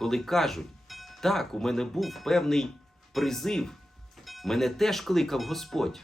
коли кажуть, так, у мене був певний призив, мене теж кликав Господь.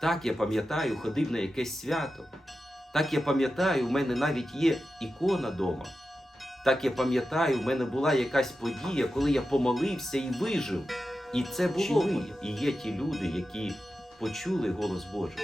Так, я пам'ятаю, ходив на якесь свято. Так я пам'ятаю, у мене навіть є ікона дома. Так я пам'ятаю, в мене була якась подія, коли я помолився і вижив. І це було Чи. І є ті люди, які почули голос Божий,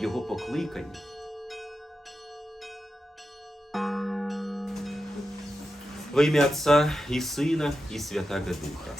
його покликання. Во ім'я Отця і Сина, і Святого Духа.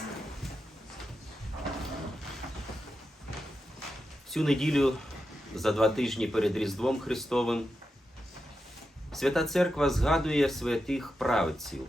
Всю неділю за два тижні перед Різдвом Христовим Свята Церква згадує святих праведців,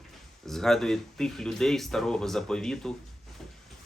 згадує тих людей старого заповіту,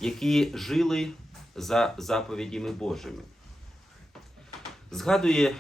які жили за заповідями Божими. Згадує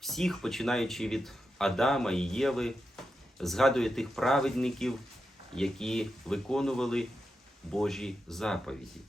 всіх, починаючи від Адама і Єви, згадує тих праведників, які виконували Божі заповіді.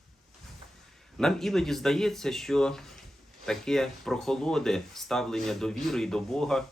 Нам іноді здається, що таке прохолоде ставлення до віри і до Бога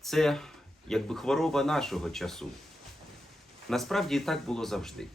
це якби хвороба нашого часу. Насправді і так було завжди.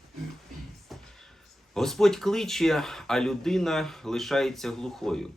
Господь кличе, а людина лишається глухою.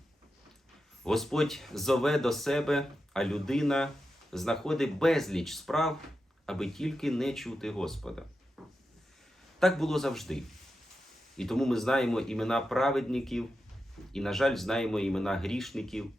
Господь зове до себе, а людина знаходить безліч справ, аби тільки не чути Господа. Так було завжди. І тому ми знаємо імена праведників, і, на жаль, знаємо імена грішників,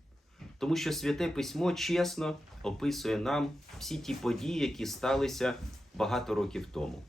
тому що Святе Письмо чесно описує нам всі ті події, які сталися багато років тому.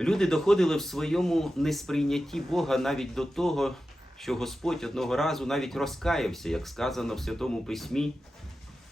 Люди доходили в своєму несприйнятті Бога навіть до того, що Господь одного разу навіть розкаявся, як сказано в Святому Письмі,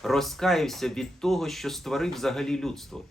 розкаявся від того, що створив взагалі людство.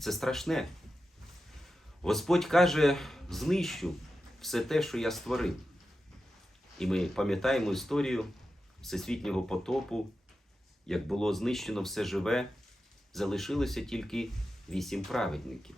Це страшне. Господь каже: знищу все те, що я створив. І ми пам'ятаємо історію всесвітнього потопу, як було знищено все живе, залишилося тільки вісім праведників.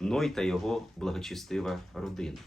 Ной та його благочестива родина.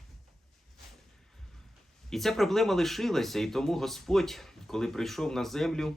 І ця проблема лишилася, і тому Господь, коли прийшов на землю,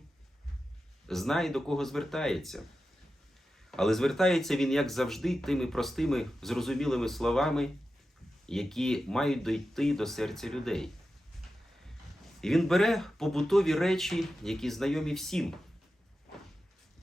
знає, до кого звертається. Але звертається він, як завжди, тими простими, зрозумілими словами, які мають дойти до серця людей. І він бере побутові речі, які знайомі всім.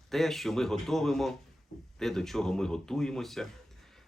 Те, що ми готовимо, те, до чого ми готуємося,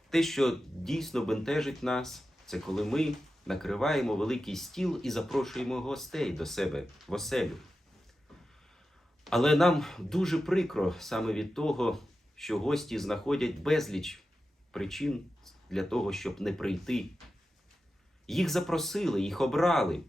те, що дійсно бентежить нас, це коли ми накриваємо великий стіл і запрошуємо гостей до себе в оселю. Але нам дуже прикро саме від того, що гості знаходять безліч причин для того, щоб не прийти. Їх запросили, їх обрали.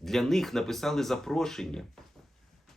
Для них написали запрошення,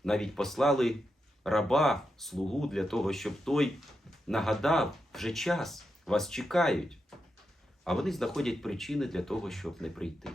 навіть послали раба, слугу для того, щоб той нагадав вже час, вас чекають. А вони знаходять причини для того, щоб не прийти.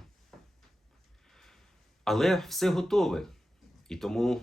Але все готове. І тому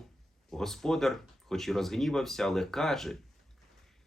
господар, хоч і розгнівався, але каже,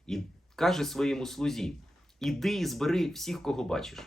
і каже своєму слузі: іди і збери всіх, кого бачиш.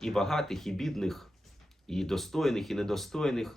І багатих, і бідних, і достойних, і недостойних.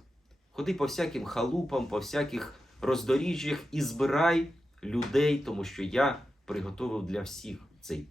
Ходи по всяким халупам, по всяких роздоріжжях і збирай людей, тому що я приготовив для всіх цей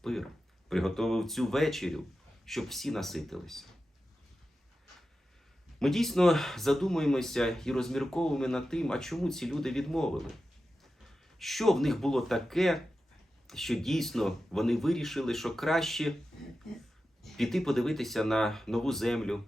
пир, приготовив цю вечерю, щоб всі наситилися. Ми дійсно задумуємося і розмірковуємо над тим, а чому ці люди відмовили? Що в них було таке, що дійсно вони вирішили, що краще піти подивитися на нову землю,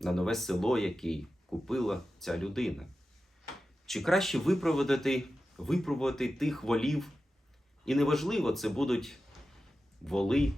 на нове село, яке купила ця людина. Чи краще випроводити, випробувати тих волів? І неважливо, це будуть воли,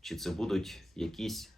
чи це будуть якісь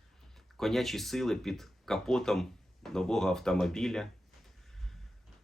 конячі сили під капотом нового автомобіля.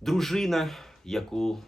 Дружина, яку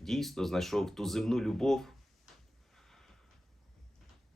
дійсно знайшов ту земну любов.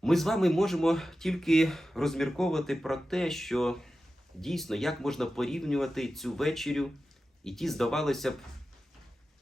Ми з вами можемо тільки розмірковувати про те, що дійсно як можна порівнювати цю вечерю і ті, здавалося б,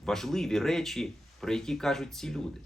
важливі речі, про які кажуть ці люди.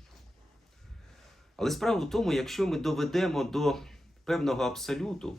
Але справа в тому, якщо ми доведемо до певного абсолюту,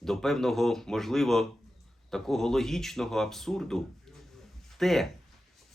до певного, можливо, такого логічного абсурду, те,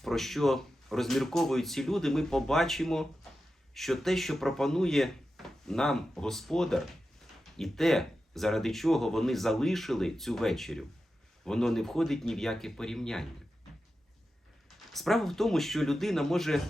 про що розмірковують ці люди, ми побачимо, що те, що пропонує нам Господар, і те, заради чого вони залишили цю вечерю, воно не входить ні в яке порівняння. Справа в тому, що людина може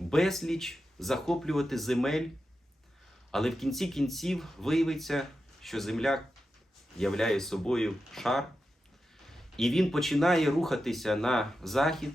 безліч захоплювати земель, але в кінці кінців виявиться, що земля являє собою шар, і він починає рухатися на захід,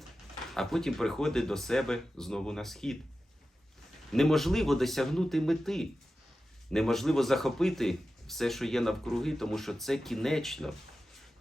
а потім приходить до себе знову на схід. Неможливо досягнути мети, неможливо захопити все, що є навкруги, тому що це кінечно.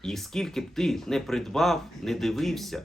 І скільки б ти не придбав, не дивився,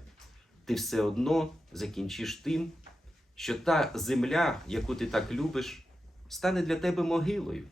ти все одно закінчиш тим, що та земля, яку ти так любиш, стане для тебе могилою.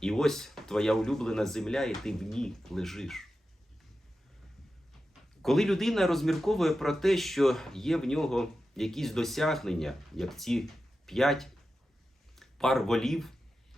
І ось твоя улюблена земля, і ти в ній лежиш. Коли людина розмірковує про те, що є в нього якісь досягнення, як ці п'ять пар волів,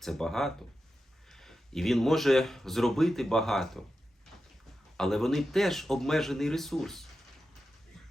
це багато. І він може зробити багато, але вони теж обмежений ресурс.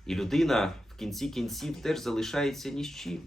І людина в кінці кінців теж залишається ні з чим.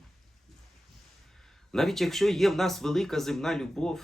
Навіть якщо є в нас велика земна любов,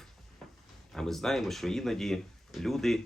а ми знаємо, що іноді люди,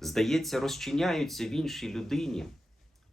здається, розчиняються в іншій людині,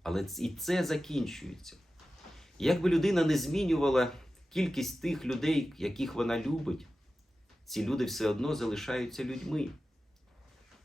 але і це закінчується. Як би людина не змінювала кількість тих людей, яких вона любить, ці люди все одно залишаються людьми.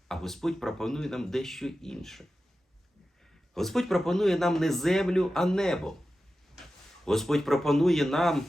А Господь пропонує нам дещо інше. Господь пропонує нам не землю, а небо. Господь пропонує нам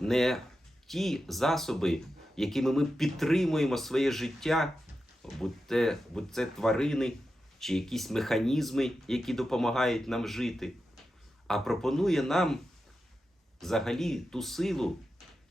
не ті засоби, якими ми підтримуємо своє життя, будь це, будь тварини чи якісь механізми, які допомагають нам жити, а пропонує нам взагалі ту силу,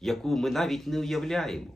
яку ми навіть не уявляємо.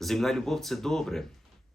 Земна любов це добре,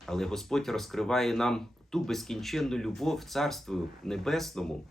але Господь розкриває нам ту безкінченну любов Царству Небесному,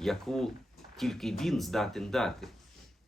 яку тільки Він здатен дати.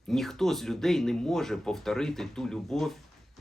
Ніхто з людей не може повторити ту любов,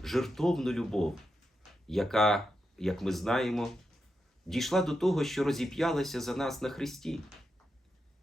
жертовну любов, яка, як ми знаємо, дійшла до того, що розіп'ялася за нас на Христі,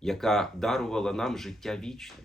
яка дарувала нам життя вічне.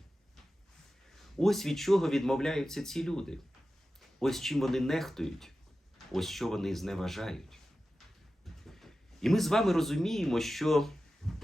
Ось від чого відмовляються ці люди. Ось чим вони нехтують, ось що вони зневажають. І ми з вами розуміємо, що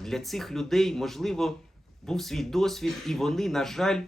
для цих людей, можливо, був свій досвід, і вони, на жаль,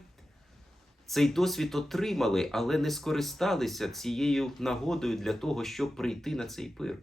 цей досвід отримали, але не скористалися цією нагодою для того, щоб прийти на цей пир.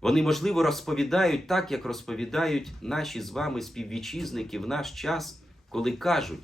Вони, можливо, розповідають так, як розповідають наші з вами співвітчизники в наш час, коли кажуть: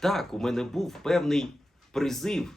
так, у мене був певний призив,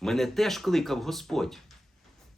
мене теж кликав Господь.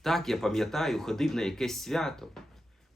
Так, я пам'ятаю, ходив на якесь свято.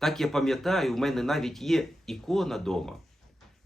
Так я пам'ятаю, в мене навіть є ікона дома.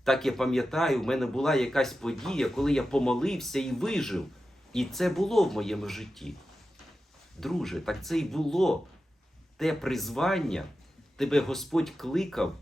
Так я пам'ятаю, в мене була якась подія, коли я помолився і вижив. І це було в моєму житті. Друже, так це і було те призвання, тебе Господь кликав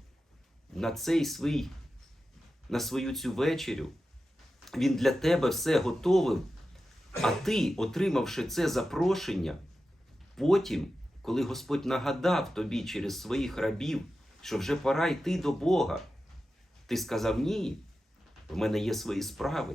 на цей свій, на свою цю вечерю. Він для тебе все готовив, а ти, отримавши це запрошення, потім, коли Господь нагадав тобі через своїх рабів, що вже пора йти до Бога, ти сказав ні, в мене є свої справи.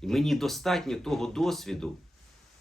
І мені достатньо того досвіду,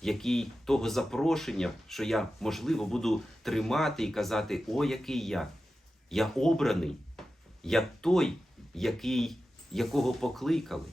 який того запрошення, що я, можливо, буду тримати і казати, о, який я. Я обраний, я той, який, якого покликали.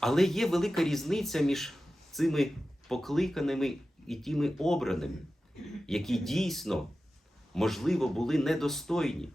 Але є велика різниця між цими покликаними і тими обраними, які дійсно, можливо, були недостойні.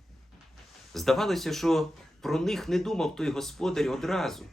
Здавалося, що про них не думав той господар одразу.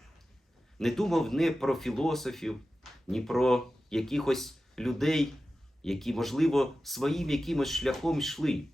Не думав не про філософів, ні про якихось людей, які, можливо, своїм якимось шляхом йшли.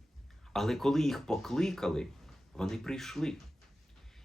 Але коли їх покликали, вони прийшли.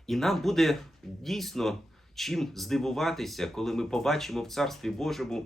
І нам буде дійсно чим здивуватися, коли ми побачимо в Царстві Божому,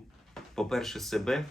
по-перше, себе,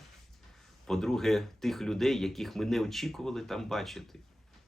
по-друге, тих людей, яких ми не очікували там бачити.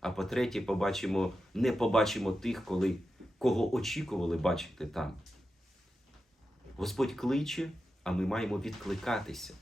А по-третє, побачимо, не побачимо тих, коли, кого очікували бачити там. Господь кличе, а ми маємо відкликатися.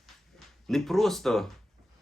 Не просто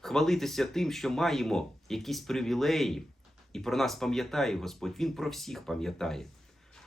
хвалитися тим, що маємо якісь привілеї, і про нас пам'ятає Господь, Він про всіх пам'ятає.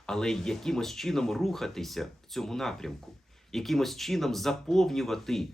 Але якимось чином рухатися в цьому напрямку, якимось чином заповнювати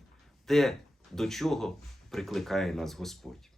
те, до чого прикликає нас Господь.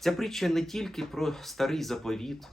Ця притча не тільки про старий заповіт,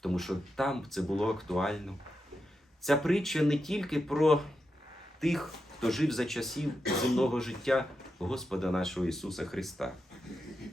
тому що там це було актуально. Ця притча не тільки про тих, хто жив за часів земного життя Господа нашого Ісуса Христа.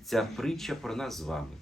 Ця притча про нас з вами.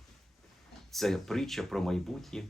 Це притча про майбутнє.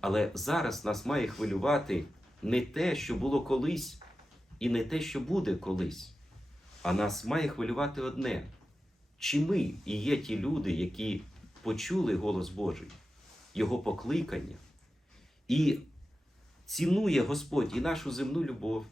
Але зараз нас має хвилювати не те, що було колись, і не те, що буде колись. А нас має хвилювати одне: чи ми і є ті люди, які почули голос Божий, Його покликання, і цінує Господь і нашу земну любов,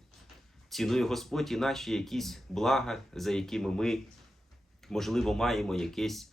цінує Господь і наші якісь блага, за якими ми, можливо, маємо якийсь,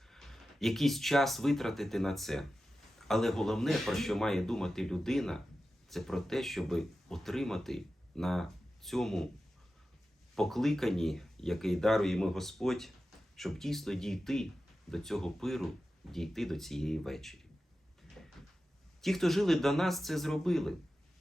якийсь час витратити на це. Але головне, про що має думати людина, це про те, щоб отримати на цьому покликанні, який дарує йому Господь, щоб дійсно дійти до цього пиру, дійти до цієї вечері. Ті, хто жили до нас, це зробили,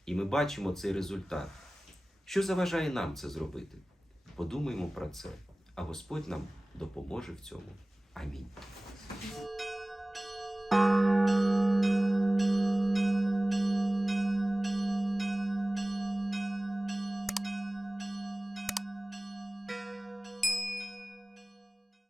і ми бачимо цей результат. Що заважає нам це зробити? Подумаємо про це, а Господь нам допоможе в цьому. Амінь.